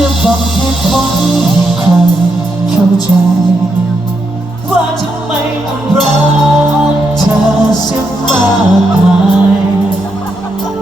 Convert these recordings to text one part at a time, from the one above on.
จะบอกเหตุผลให้ใครเข้าใจ ว่าทำไมต้องรักเธอเสียมากมาย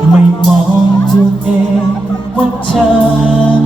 ไม่มองตัวเองว่าเธอ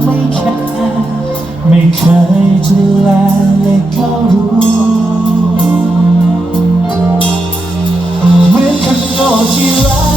ไม่แค่ไม่เคยจะแลเลยก็รู้เหมือนคนโง่ที่รัก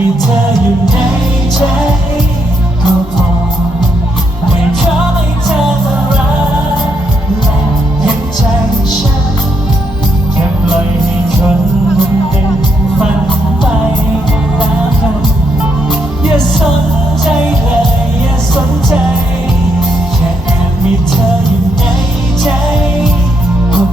me tell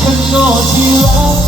คนโง่ที่รัก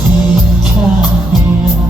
เพียงแค่เดียว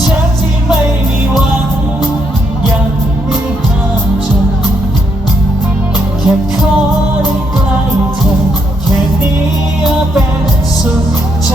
แทบที่ไม่มีหวังยังไม่ห้ามฉัแค่ขอได้ใกล้เธอแค่นี้เป็นสุขใจ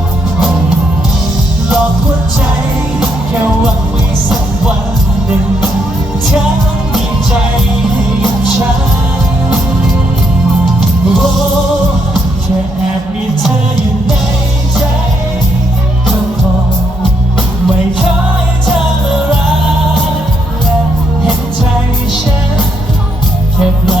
of.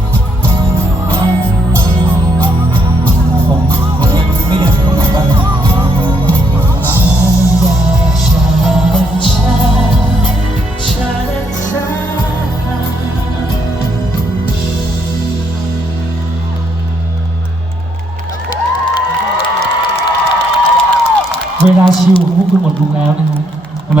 เวลาชิวของพวกคุณหมดลงแล้วนะฮะทำไม